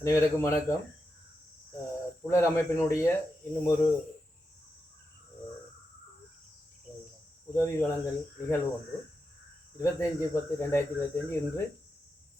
அனைவருக்கும் வணக்கம். புலர் அமைப்பினுடைய இன்னும் ஒரு உதவி வழங்கல் நிகழ்வு ஒன்று. இருபத்தஞ்சி பத்து ரெண்டாயிரத்தி இருபத்தஞ்சு இன்று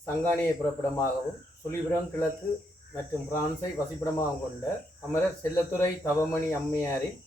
சங்கானியை புறப்படமாகவும் சுழிபுரம் கிழக்கு மற்றும் பிரான்ஸை வசிப்பிடமாகவும் கொண்ட அமரர் செல்லத்துறை தவமணி அம்மையாரின்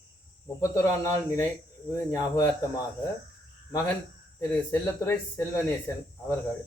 முப்பத்தோராம் நாள் நினைவு ஞாபகார்த்தமாக மகன் திரு செல்லத்துறை செல்வநேசன் அவர்கள்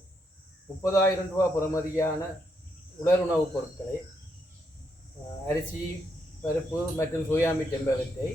முப்பதாயிரம் ரூபா புறமதியான உலருணவுப் பொருட்களை அரிசி பருப்பு மற்றும் சோயாமீட் என்பவற்றை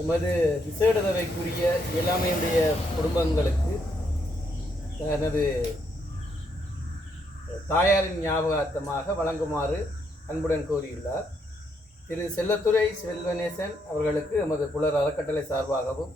எமது விசேட தேவைக்குரிய இயலாமையுடைய குடும்பங்களுக்கு தனது தாயாரின் ஞாபகார்த்தமாக வழங்குமாறு அன்புடன் கோரியுள்ளார். திரு செல்லத்துறை செல்வநேசன் அவர்களுக்கு எமது புலர் அறக்கட்டளை சார்பாகவும்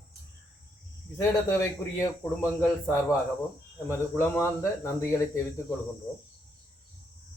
விசேட தேவைக்குரிய குடும்பங்கள் சார்பாகவும் எமது குலமார்ந்த நன்றிகளை தெரிவித்துக் கொள்கின்றோம்.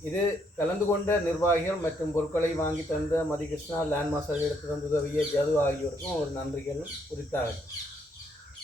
இது கலந்து கொண்ட நிர்வாகிகள் மற்றும் பொருட்களை வாங்கி தந்த மதிகிருஷ்ணா லேண்ட் மாஸ்டர் எடுத்து வந்து உதவிய ஜது ஆகியோருக்கும் ஒரு நன்றிகளும் உரித்தார்கள்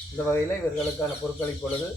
இந்த வகையில் இவர்களுக்கான பொருட்களை இப்பொழுது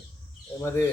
எமது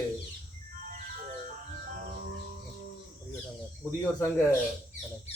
முதியோர் சங்க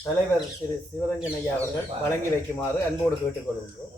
தலைவர் திரு சிவரஞ்சன் ஐயா அவர்கள் வழங்கி வைக்குமாறு அன்போடு கேட்டுக்கொள்கின்றோம்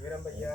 வீரம்பையா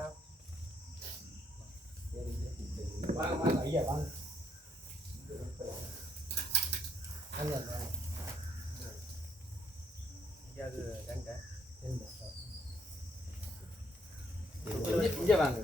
வாங்க வாங்க ஐயா வாங்க. இங்க- இங்க வாங்க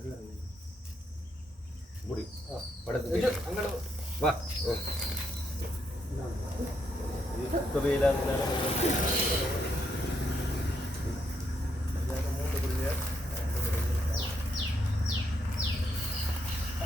முடி ஆ. படத்துக்கு இங்க, அங்கன வா ஓ.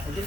இது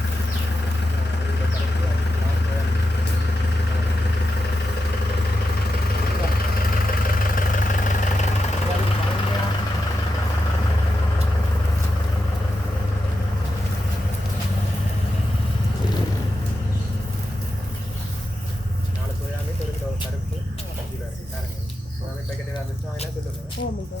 பேக்கெட் ஏதாவது இருந்துச்சுன்னா என்ன சொல்லுங்க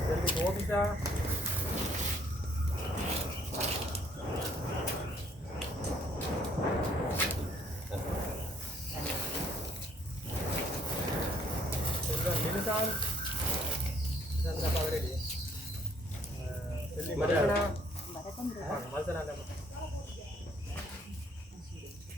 சரி ஓபிசா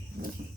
சொல்லுங்க நிமிஷம்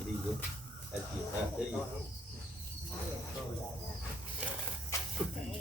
ஆ தெரியும்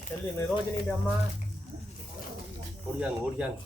செல்லி நிரோஜினி அம்மா ஓடியாங்க ஓடியாங்க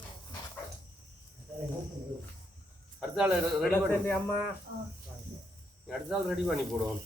அடுத்த ஆள் ரெடி பண்ணி அம்மா அடுத்த ஆள் ரெடி பண்ணி போடுவோம்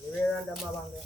நிவேதாண்ட அம்மா வாங்க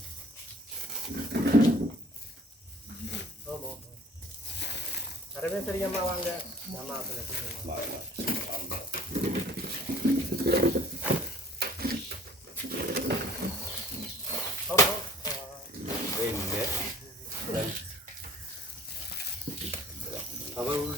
சரவேஸ்வரி அம்மா வாங்க அம்மா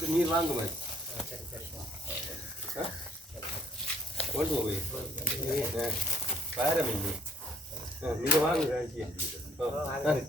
விட்டு நீர் வாங்க மாதிரி கொண்டு போய். பாரு மீன். நீங்கள் வாங்க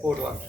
போட்டு வாங்க.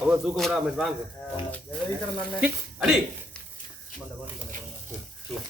அவர் தூக்க விடாம வாங்க. அடி.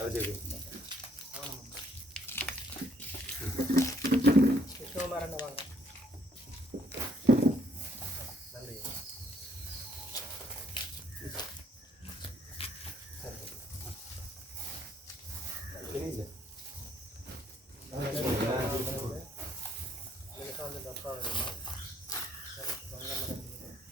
அது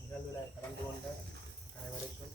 நிகழ்வில் கலந்து கொண்ட அனைவருக்கும்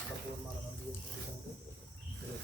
சம்பூர்ணமான நன்றியை தெரிவித்து திரு